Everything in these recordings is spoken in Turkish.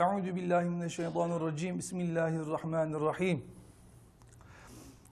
Euzu billahi mineşşeytanirracim. Bismillahirrahmanirrahim.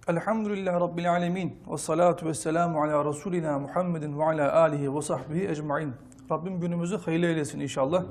Elhamdülillahi rabbil alamin. Ve salatu vesselamu ala rasulina Muhammedin ve ala alihi ve sahbihi ecmaîn. Rabbim günümüzü hayırlı eylesin inşallah.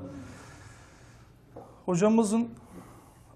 Hocamızın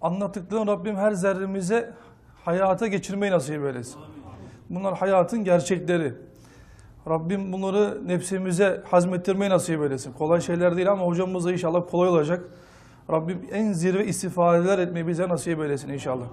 anlattıklarını Rabbim her zerremize hayata geçirmeyi nasip eylesin. Bunlar hayatın gerçekleri. Rabbim bunları nefsimize hazmettirmeyi nasip eylesin. Kolay şeyler değil ama hocamıza inşallah kolay olacak. Rabbim en zirve istifadeler etmeyi bize nasip eylesin inşallah.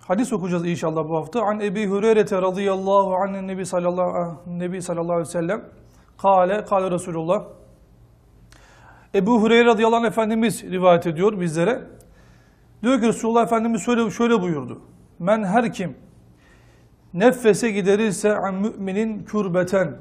Hadis okuyacağız inşallah bu hafta. An Ebi Hureyre radıyallahu anh Nebi sallallahu, Nebi sallallahu aleyhi ve sellem kâle, kâle Resulullah. Ebu Hureyre radıyallahu anh Efendimiz rivayet ediyor bizlere. Diyor ki Resulullah Efendimiz şöyle, şöyle buyurdu. Men her kim nefese giderirse an müminin kürbeten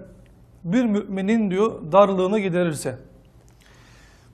bir müminin diyor darlığını giderirse.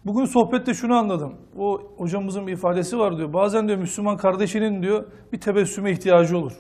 Bugün sohbette şunu anladım. O hocamızın bir ifadesi var diyor. Bazen diyor Müslüman kardeşinin diyor bir tebessüme ihtiyacı olur.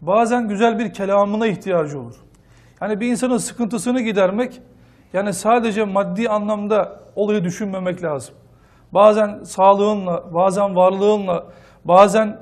Bazen güzel bir kelamına ihtiyacı olur. Yani bir insanın sıkıntısını gidermek yani sadece maddi anlamda olayı düşünmemek lazım. Bazen sağlığınla, bazen varlığınla, bazen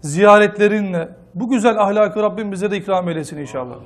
ziyaretlerinle bu güzel ahlakı Rabbim bize de ikram eylesin inşallah.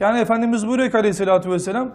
Yani Efendimiz buyuruyor ki aleyhissalatü vesselam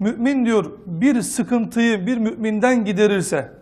Mümin diyor bir sıkıntıyı bir müminden giderirse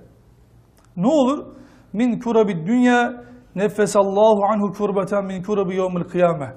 ne olur? Min kurabi dünya nefesallahu anhu kurbeten min kurabi yevmil kıyame.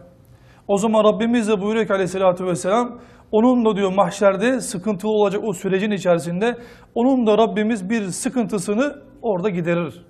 O zaman Rabbimiz de buyuruyor ki aleyhissalatü vesselam onun da diyor mahşerde sıkıntılı olacak o sürecin içerisinde onun da Rabbimiz bir sıkıntısını orada giderir.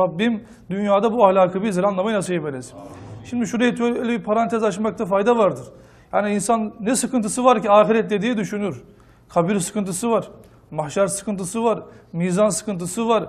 Rabbim dünyada bu ahlakı bizlere anlamayı nasip eylesin. Şimdi şuraya öyle bir parantez açmakta fayda vardır. Yani insan ne sıkıntısı var ki ahirette diye düşünür. Kabir sıkıntısı var, mahşer sıkıntısı var, mizan sıkıntısı var.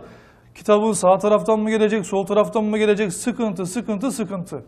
Kitabın sağ taraftan mı gelecek, sol taraftan mı gelecek? Sıkıntı, sıkıntı, sıkıntı.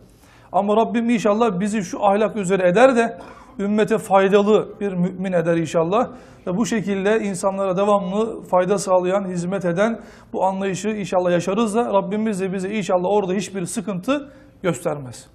Ama Rabbim inşallah bizi şu ahlak üzere eder de ümmete faydalı bir mümin eder inşallah. Ve bu şekilde insanlara devamlı fayda sağlayan, hizmet eden bu anlayışı inşallah yaşarız da Rabbimiz de bize inşallah orada hiçbir sıkıntı göstermez.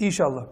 İnşallah.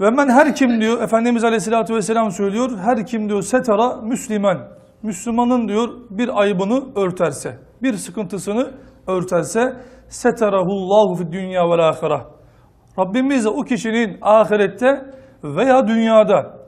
Ve men her kim diyor, Efendimiz Aleyhisselatü Vesselam söylüyor, her kim diyor setara Müslüman, Müslümanın diyor bir ayıbını örterse, bir sıkıntısını örterse, setarahullahu fi dünya vel ahire. Rabbimiz de o kişinin ahirette veya dünyada,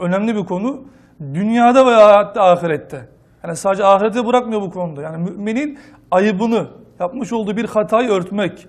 önemli bir konu, dünyada veya hatta ahirette. Yani sadece ahirete bırakmıyor bu konuda. Yani müminin ayıbını, yapmış olduğu bir hatayı örtmek,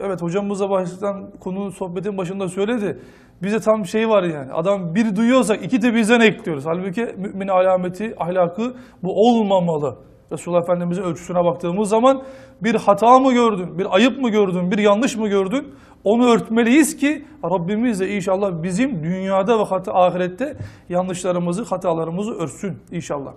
Evet hocamız da baştan konunun sohbetin başında söyledi. Bize tam şey var yani. Adam bir duyuyorsak iki de bizden ekliyoruz. Halbuki mümin alameti, ahlakı bu olmamalı. Resulullah Efendimiz'in ölçüsüne baktığımız zaman bir hata mı gördün, bir ayıp mı gördün, bir yanlış mı gördün? Onu örtmeliyiz ki Rabbimiz de inşallah bizim dünyada ve hatta ahirette yanlışlarımızı, hatalarımızı örtsün inşallah.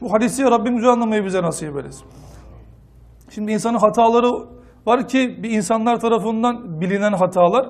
Bu hadisi Rabbimiz anlamayı bize nasip eylesin. Şimdi insanın hataları Var ki bir insanlar tarafından bilinen hatalar,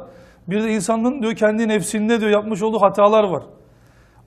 bir de insanın diyor kendi nefsinde diyor yapmış olduğu hatalar var.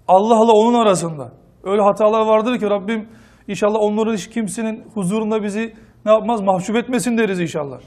Allah'la onun arasında. Öyle hatalar vardır ki Rabbim inşallah onların hiç kimsenin huzurunda bizi ne yapmaz? Mahcup etmesin deriz inşallah.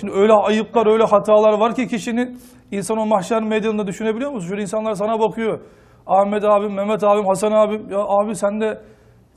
Şimdi öyle ayıplar, öyle hatalar var ki kişinin insan o mahşer meydanında düşünebiliyor musun? Şöyle insanlar sana bakıyor. Ahmet abim, Mehmet abim, Hasan abim, ya abi sende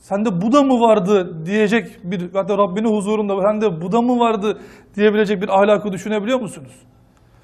Sende bu da mı vardı diyecek bir, hatta Rabbinin huzurunda sende bu da mı vardı diyebilecek bir ahlakı düşünebiliyor musunuz?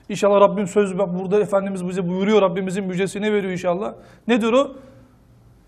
İnşallah Rabbim söz burada Efendimiz bize buyuruyor, Rabbimizin müjdesini veriyor inşallah. Ne diyor o?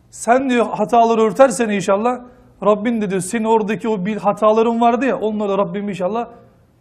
Sen diyor hataları örtersen inşallah, Rabbin de diyor senin oradaki o bir hataların vardı ya, onları Rabbim inşallah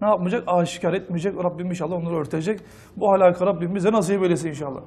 ne yapmayacak? Aşikar etmeyecek, Rabbim inşallah onları örtecek. Bu ahlakı Rabbim bize nasip eylesin inşallah.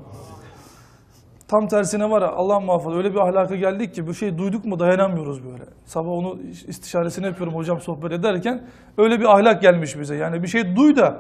Tam tersine var ya Allah muhafaza öyle bir ahlaka geldik ki bu şeyi duyduk mu dayanamıyoruz böyle. Sabah onu istişaresini yapıyorum hocam sohbet ederken. Öyle bir ahlak gelmiş bize. Yani bir şey duy da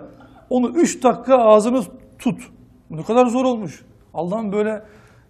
onu üç dakika ağzını tut. Ne kadar zor olmuş. Allah'ım böyle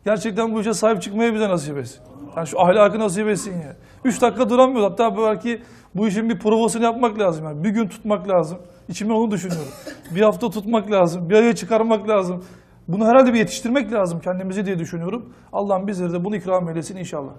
gerçekten bu işe sahip çıkmaya bize nasip etsin. Yani şu ahlakı nasip etsin ya. Üç dakika duramıyor. Hatta belki bu işin bir provasını yapmak lazım. Yani bir gün tutmak lazım. İçimden onu düşünüyorum. Bir hafta tutmak lazım. Bir aya çıkarmak lazım. Bunu herhalde bir yetiştirmek lazım kendimizi diye düşünüyorum. Allah'ım bizlere de bunu ikram eylesin inşallah.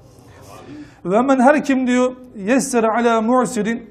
Ve men her kim diyor yessere ala mu'sirin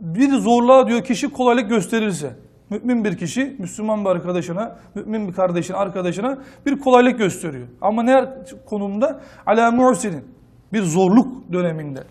bir zorluğa diyor kişi kolaylık gösterirse mümin bir kişi Müslüman bir arkadaşına, mümin bir kardeşine, arkadaşına bir kolaylık gösteriyor. Ama ne konumda? Ala mu'sirin. Bir zorluk döneminde.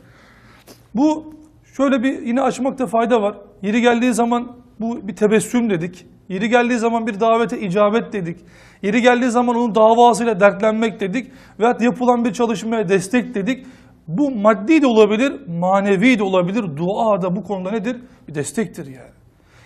Bu şöyle bir yine açmakta fayda var. Yeri geldiği zaman bu bir tebessüm dedik. Yeri geldiği zaman bir davete icabet dedik. Yeri geldiği zaman onun davasıyla dertlenmek dedik. Veyahut yapılan bir çalışmaya destek dedik. Bu maddi de olabilir, manevi de olabilir. Dua da bu konuda nedir? Bir destektir yani.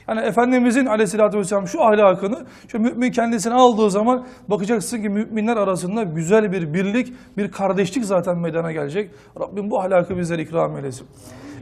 Yani Efendimizin aleyhissalatü vesselam şu ahlakını, şu mümin kendisine aldığı zaman bakacaksın ki müminler arasında güzel bir birlik, bir kardeşlik zaten meydana gelecek. Rabbim bu ahlakı bizlere ikram eylesin.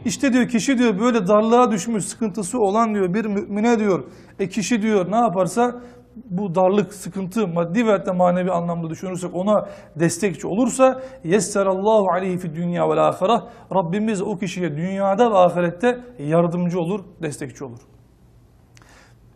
İşte diyor kişi diyor böyle darlığa düşmüş sıkıntısı olan diyor bir mümine diyor. E kişi diyor ne yaparsa bu darlık, sıkıntı maddi ve hatta manevi anlamda düşünürsek ona destekçi olursa yesserallahu aleyhi fi dünya ve ahire Rabbimiz o kişiye dünyada ve ahirette yardımcı olur, destekçi olur.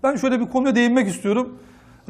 Ben şöyle bir konuya değinmek istiyorum.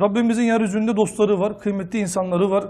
Rabbimizin yeryüzünde dostları var, kıymetli insanları var.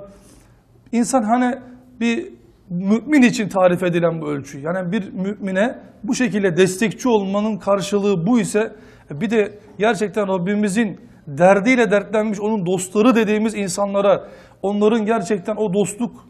İnsan hani bir mümin için tarif edilen bu ölçü. Yani bir mümine bu şekilde destekçi olmanın karşılığı bu ise bir de gerçekten Rabbimizin derdiyle dertlenmiş onun dostları dediğimiz insanlara, onların gerçekten o dostluk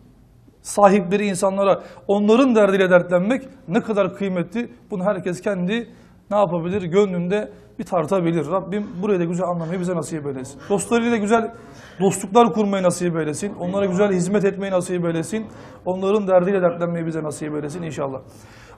sahipleri insanlara, onların derdiyle dertlenmek ne kadar kıymetli bunu herkes kendi ne yapabilir? Gönlünde bir tartabilir. Rabbim burayı da güzel anlamayı bize nasip eylesin. Dostlarıyla güzel dostluklar kurmayı nasip eylesin. Onlara güzel hizmet etmeyi nasip eylesin. Onların derdiyle dertlenmeyi bize nasip eylesin inşallah.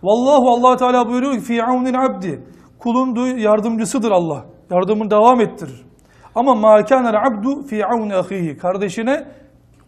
Vallahu allah Teala buyuruyor ki fi aunil abdi. Kulun yardımcısıdır Allah. Yardımını devam ettirir. Ama ma kana abdu fi auni ahihi. Kardeşine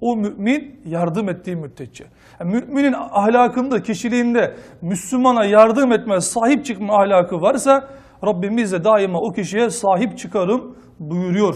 o mümin yardım ettiği müddetçe. Yani müminin ahlakında, kişiliğinde Müslümana yardım etme, sahip çıkma ahlakı varsa Rabbimiz de daima o kişiye sahip çıkarım buyuruyor.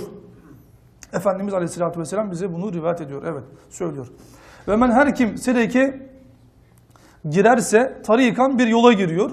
Efendimiz Aleyhisselatü Vesselam bize bunu rivayet ediyor. Evet, söylüyor. Ve men her kim sedeke girerse tarikan bir yola giriyor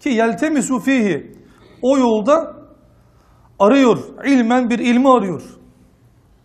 ki yeltemisu fihi o yolda arıyor, ilmen bir ilmi arıyor.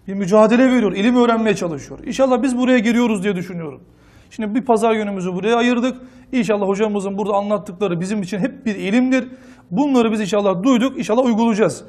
Bir mücadele veriyor, ilim öğrenmeye çalışıyor. İnşallah biz buraya giriyoruz diye düşünüyorum. Şimdi bir pazar günümüzü buraya ayırdık. İnşallah hocamızın burada anlattıkları bizim için hep bir ilimdir. Bunları biz inşallah duyduk, inşallah uygulayacağız.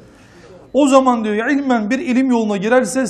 O zaman diyor ilmen bir ilim yoluna girerse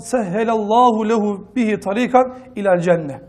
sehhelallahu lehu bihi tarikan ilal cennet.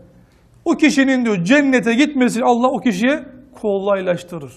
O kişinin diyor cennete gitmesini Allah o kişiye kolaylaştırır.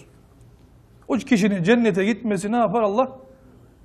O kişinin cennete gitmesi ne yapar Allah?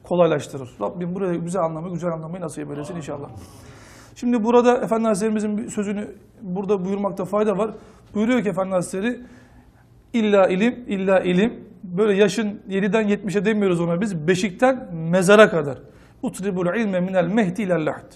Kolaylaştırır. Rabbim buraya güzel anlamayı, güzel anlamayı nasip eylesin inşallah. Şimdi burada Efendi Hazretlerimizin sözünü burada buyurmakta fayda var. Buyuruyor ki Efendi Hazretleri illa ilim, illa ilim. Böyle yaşın 7'den 70'e demiyoruz ona biz. Beşikten mezara kadar. Utribul ilme minel mehdi ilel lahd.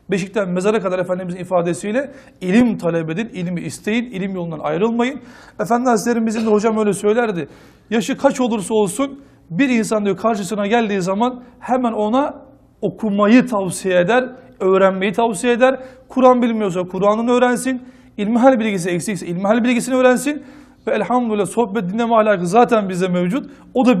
Beşikten mezara kadar Efendimizin ifadesiyle ilim talep edin, ilmi isteyin, ilim yolundan ayrılmayın. Efendi Hazretlerimizin de hocam öyle söylerdi. Yaşı kaç olursa olsun bir insan diyor karşısına geldiği zaman hemen ona okumayı tavsiye eder, öğrenmeyi tavsiye eder. Kur'an bilmiyorsa Kur'an'ını öğrensin. İlmihal bilgisi eksikse ilmihal bilgisini öğrensin. Ve elhamdülillah sohbet dinleme ahlakı zaten bize mevcut. O da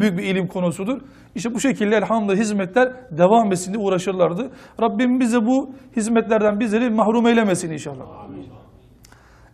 büyük bir ilim konusudur. İşte bu şekilde elhamdülillah hizmetler devam etsin diye uğraşırlardı. Rabbim bize bu hizmetlerden bizleri mahrum eylemesin inşallah.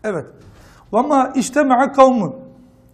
Evet. Ama içtema'a kavmun.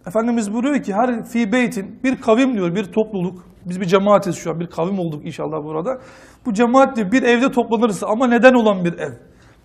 Efendimiz buyuruyor ki her fi beytin bir kavim diyor, bir topluluk. Biz bir cemaatiz şu an, bir kavim olduk inşallah burada. Bu cemaat diyor bir evde toplanırsa ama neden olan bir ev?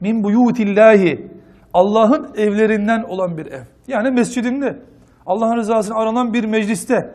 Min buyutillahi. Allah'ın evlerinden olan bir ev. Yani mescidinde. Allah'ın rızasını aranan bir mecliste.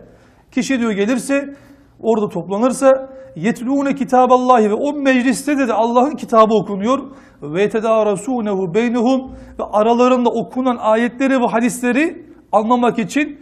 Kişi diyor gelirse, orada toplanırsa yetlûne kitaballahi ve o mecliste de, de Allah'ın kitabı okunuyor ve yetedâresûnehu beynehum ve aralarında okunan ayetleri ve hadisleri anlamak için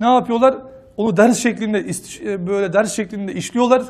ne yapıyorlar? Onu ders şeklinde böyle ders şeklinde işliyorlar.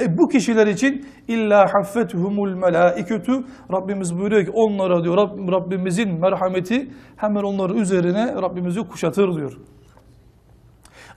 E bu kişiler için illa haffetuhumul melaiketu Rabbimiz buyuruyor ki onlara diyor Rabb, Rabbimizin merhameti hemen onların üzerine Rabbimizi kuşatır diyor.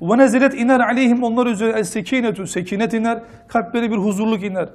Ve nezilet iner aleyhim onlar üzerine sekinetu sekinet iner kalpleri bir huzurluk iner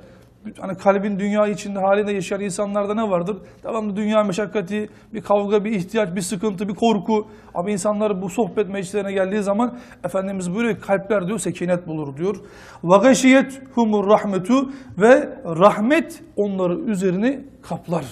hani kalbin dünya içinde halinde yaşayan insanlarda ne vardır? Devamlı dünya meşakkati, bir kavga, bir ihtiyaç, bir sıkıntı, bir korku. Ama insanlar bu sohbet meclislerine geldiği zaman Efendimiz buyuruyor kalpler diyor sekinet bulur diyor. Vagaşiyet humur rahmetu ve rahmet onları üzerine kaplar.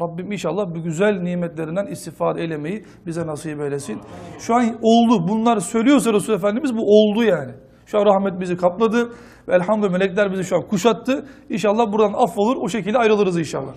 Rabbim inşallah bu güzel nimetlerinden istifade eylemeyi bize nasip eylesin. Şu an oldu. Bunlar söylüyorsa Resul Efendimiz bu oldu yani. Şu an rahmet bizi kapladı. Ve elhamdülillah melekler bizi şu an kuşattı. İnşallah buradan affolur. O şekilde ayrılırız inşallah.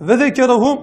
Ve zekerahum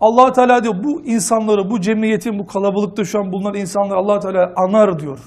allah Teala diyor bu insanları, bu cemiyetin, bu kalabalıkta şu an bulunan insanları allah Teala anar diyor.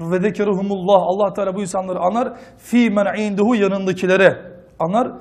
Ve zekerehumullah. allah Teala bu insanları anar. Fi men yanındakilere anar.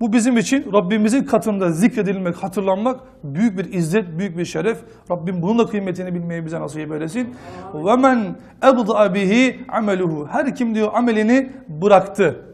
Bu bizim için Rabbimizin katında zikredilmek, hatırlanmak büyük bir izzet, büyük bir şeref. Rabbim bunun da kıymetini bilmeyi bize nasip eylesin. Ve men ebda bihi ameluhu. Her kim diyor amelini bıraktı.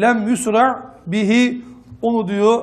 Lem yusra bihi onu diyor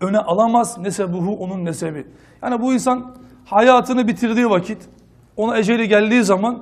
öne alamaz nesebuhu onun nesebi. Yani bu insan hayatını bitirdiği vakit ona eceli geldiği zaman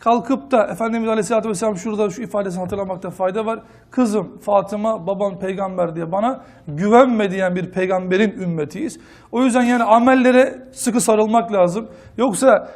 kalkıp da Efendimiz Aleyhisselatü Vesselam şurada şu ifadesini hatırlamakta fayda var. Kızım Fatıma baban peygamber diye bana güvenme diyen bir peygamberin ümmetiyiz. O yüzden yani amellere sıkı sarılmak lazım. Yoksa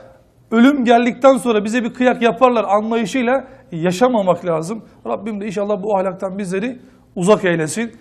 ölüm geldikten sonra bize bir kıyak yaparlar anlayışıyla yaşamamak lazım. Rabbim de inşallah bu ahlaktan bizleri uzak eylesin.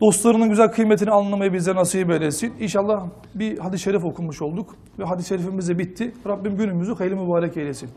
Dostlarının güzel kıymetini anlamayı bize nasip eylesin. İnşallah bir hadis-i şerif okumuş olduk ve hadis-i şerifimiz de bitti. Rabbim günümüzü hayırlı mübarek eylesin.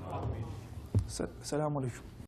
Se- Selamun Aleyküm.